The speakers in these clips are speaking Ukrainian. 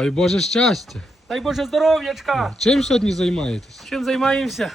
Дай Боже щастя. Дай Боже здоров'ячка. Чим сьогодні займаєтесь? Чим займаємося?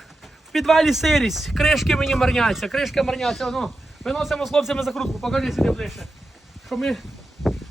В підвалі сирість, кришки мені марняться, кришки марняться. Ну, виносимо з хлопцями закрутку, покажи сюди ближче. Що ми.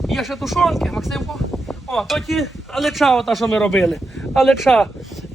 Є ще тушонки, Максимко. О, то ті алеча, ота, що ми робили. Алеча,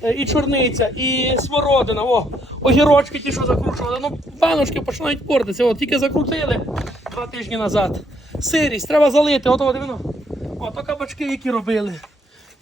е, і чорниця, і смородина, о, огірочки ті, що закручували. Ну, баночки починають портитися. От тільки закрутили два тижні назад. Сирість, треба залити, ото дивно. О, то кабачки, які робили.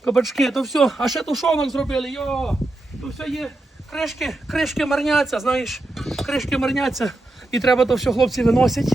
Кабачки, то все, а ще тушонок зробили, йо, то все є. Кришки, кришки марняться, знаєш, кришки марняться. І треба то все хлопці виносять.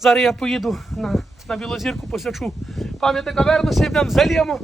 Зараз я поїду на, на Білозірку, посвячу пам'ятника вернуся і будемо залємо.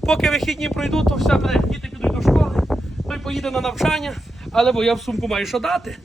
Поки вихідні пройдуть, то все буде, діти підуть до школи, той поїде на навчання, але бо я в сумку маю що дати.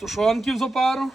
Тушонків з опару,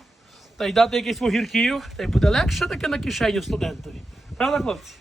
та й дати якийсь огірків, та й буде легше таке на кишеню студентові. Правда, хлопці?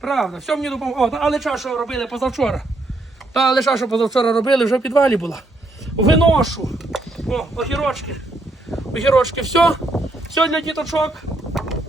Правда, все мені допомогло. Алеча, що робили позавчора. Та алеча, що позавчора робили, вже в підвалі була. Виношу. О, огірочки. Огірочки, все. Все для діточок.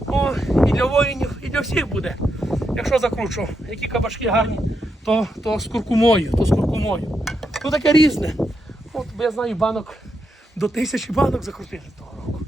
О, і для воїнів, і для всіх буде. Якщо закручу, які кабачки гарні, то, то з куркумою, то з куркумою. Ну таке різне. От, я знаю, банок до тисячі банок закрутили того року.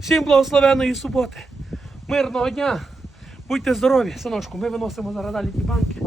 Всім благословеної суботи. Мирного дня. Будьте здорові, синочку. Ми виносимо зараз далі ті банки.